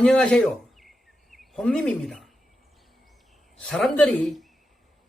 안녕하세요. 홍님입니다. 사람들이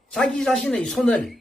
자기 자신의 손을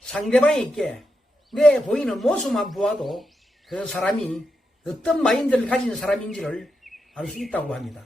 상대방에게 내 보이는 모습만 보아도 그 사람이 어떤 마인드를 가진 사람인지를 알 수 있다고 합니다.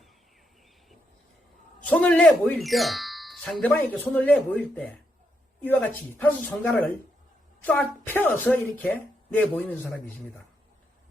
손을 내 보일 때, 상대방에게 손을 내 보일 때, 이와 같이 다섯 손가락을 쫙 펴서 이렇게 내 보이는 사람이 있습니다.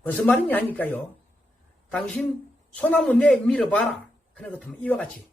무슨 말이냐 하니까요. 당신 손 한번 내 밀어봐라. 그런 것 같으면 이와 같이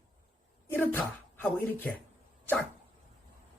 이렇다 하고 이렇게 쫙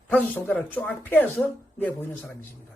다섯 손가락을 쫙 펴서 내 보이는 사람이 있습니다.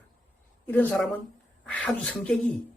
이런 사람은 아주 성격이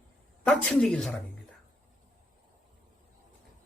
낙천적인 사람입니다.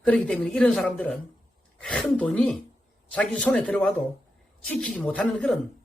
그렇기 때문에 이런 사람들은 큰 돈이 자기 손에 들어와도 지키지 못하는 그런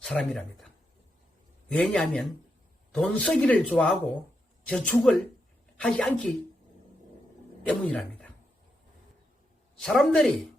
사람이랍니다. 왜냐하면 돈 쓰기를 좋아하고 저축을 하지 않기 때문이랍니다. 사람들이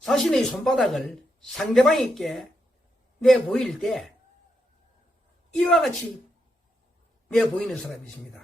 자신의 손바닥을 상대방에게 내 보일 때 이와 같이 내 보이는 사람이 있습니다.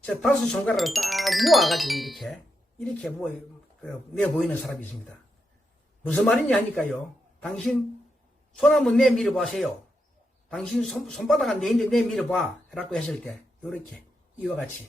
저 다섯 손가락을 딱 모아가지고 이렇게 이렇게 그 내보이는 사람이 있습니다. 무슨 말이냐 하니까요. 당신 손 한번 내 밀어보세요. 당신 손, 손바닥 한 내인데 내 밀어봐. 라고 했을 때 이렇게 이와 같이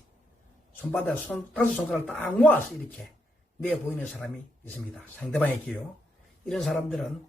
손바닥 손 다섯 손가락을 딱 모아서 이렇게 내 보이는 사람이 있습니다. 상대방에게요. 이런 사람들은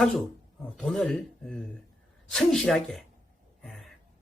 아주 어, 돈을 어, 성실하게 예,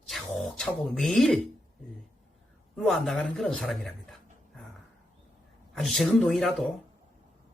차곡차곡 매일 어, 모아 나가는 그런 사람이랍니다. 아, 아주 적은 돈이라도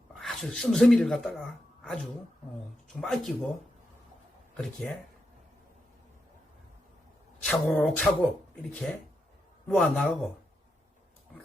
아주 씀씀이를 갖다가 아주 어, 좀 아끼고 그렇게 차곡차곡 이렇게 모아 나가고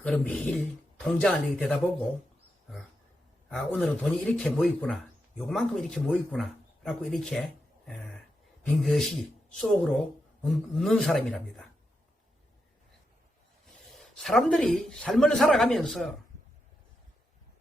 그런 매일 통장을 대다보고 어, 아 오늘은 돈이 이렇게 모였구나 요만큼 이렇게 모였구나 라고 이렇게 에, 빈 것이 속으로 웃는 사람이랍니다. 사람들이 삶을 살아가면서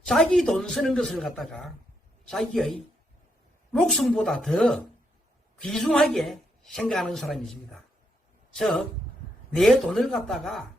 자기 돈 쓰는 것을 갖다가 자기의 목숨보다 더 귀중하게 생각하는 사람이 있습니다. 즉, 내 돈을 갖다가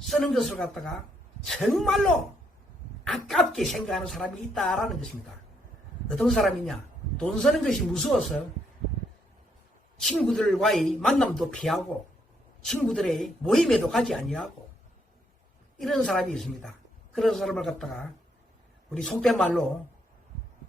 쓰는 것을 갖다가 정말로 아깝게 생각하는 사람이 있다라는 것입니다. 어떤 사람이냐? 돈 쓰는 것이 무서워서 친구들과의 만남도 피하고 친구들의 모임에도 가지 아니하고 이런 사람이 있습니다. 그런 사람을 갖다가 우리 속된 말로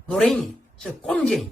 노랭이, 즉 꼼쟁이,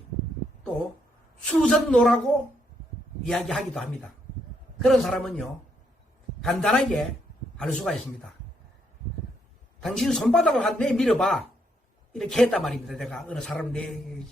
또 수전노라고 이야기하기도 합니다. 그런 사람은요, 간단하게 알 수가 있습니다. 당신 손바닥을 한 내 밀어봐. 이렇게 했단 말입니다. 내가 어느 사람 내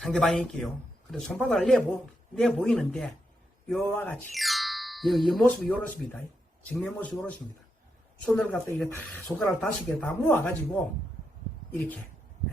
상대방이 있게요. 그래 손바닥을 내보, 내 보이는데, 요와 같이, 이, 이 모습이 요렇습니다. 정면 모습이 요렇습니다. 손을 갖다 이게 다, 손가락 다섯 개 다 모아가지고, 이렇게, 예,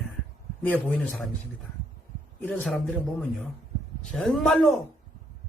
내보이는 사람이 있습니다. 이런 사람들은 보면요, 정말로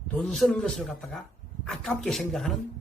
돈 쓰는 것을 갖다가 아깝게 생각하는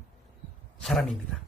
사람입니다.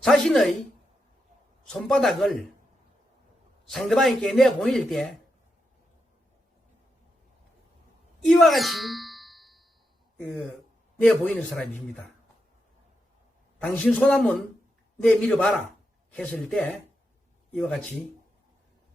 자신의 손바닥을 상대방에게 내보낼 때 이와 같이 그, 내보이는 사람입니다. 당신 손 한번 내 밀어봐라 했을 때 이와 같이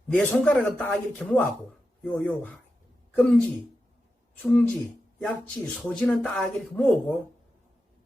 내 손가락은 딱 이렇게 모아고 요요 금지, 중지, 약지, 소지는 딱 이렇게 모으고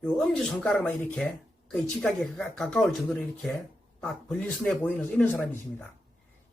요 엄지 손가락만 이렇게 거의 지각에 가- 가까울 정도로 이렇게 딱 벌리서 내 보이는 이런 사람이 있습니다.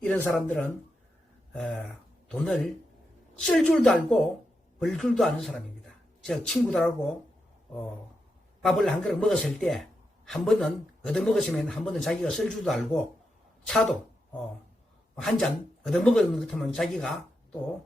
이런 사람들은 어, 돈을 쓸 줄도 알고 벌 줄도 아는 사람입니다. 즉 친구들하고 어, 밥을 한 그릇 먹었을 때 한 번은 얻어 먹었으면 한 번은 자기가 쓸 줄도 알고 차도 어, 한잔 얻어 먹은 것 같으면 자기가 또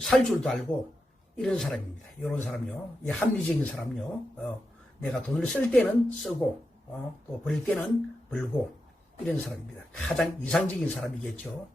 살 줄도 알고 이런 사람입니다. 이런 사람요, 이 합리적인 사람요. 어, 내가 돈을 쓸 때는 쓰고 어, 또 벌 때는 벌고 이런 사람입니다. 가장 이상적인 사람이겠죠.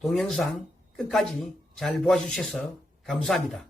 동영상 끝까지 잘 보아주셔서 감사합니다.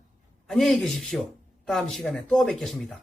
안녕히 계십시오. 다음 시간에 또 뵙겠습니다.